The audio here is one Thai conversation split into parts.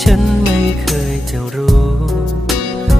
ฉันไม่เคยจะรู้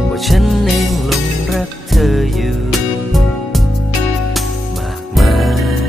ว่าฉันเองหลงรักเธออยู่ มากมา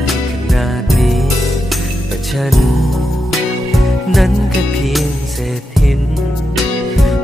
ยขนาดนี้ แต่ฉัน นั้นแค่เพียงเศษหิน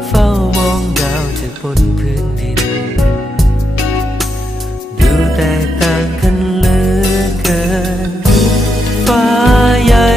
เฝ้ามองดาวจากบนพื้นดิน ดูแตกต่างกันเหลือเกิน ฟ้าใหญ่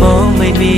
มองไม่มี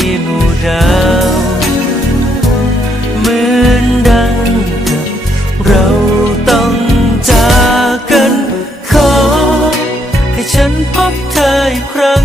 พบเธออีกครั้ง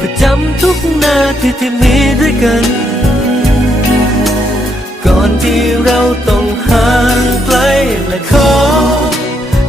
ประจำทุกนาทีที่มีด้วยกัน ก่อนที่เราต้องห่างไกลและขอ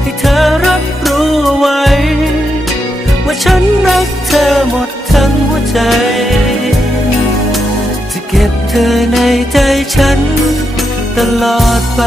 ให้เธอรับรู้ไว้ ว่าฉันรักเธอหมดทั้งหัวใจ จะเก็บเธอในใจฉันตลอดไป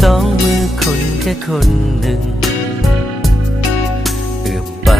สองมือคนแค่คนหนึ่ง เอื้อมไป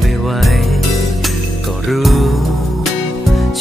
ไม่ไหวก็รู้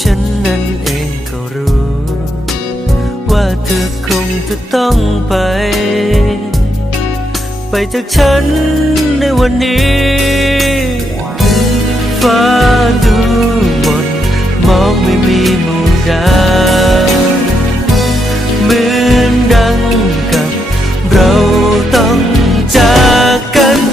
ฉันนั้นเองก็รู้ ว่าเธอคงจะต้องไป ไปจากฉันในวันนี้ฟ้าดูหมดมองไม่มีหมู่ด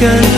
มี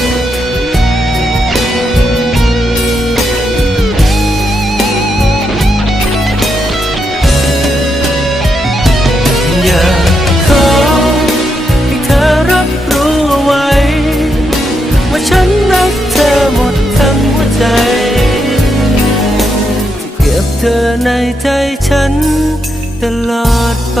ตลอดไป